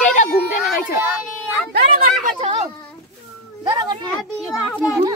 내가 공대는 가쳐. 너랑 걸리고 쳐. 너랑 걸리고.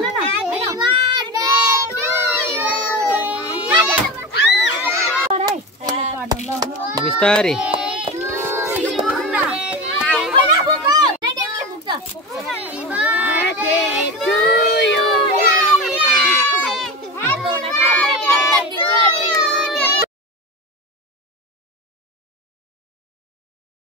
बिस्तारै।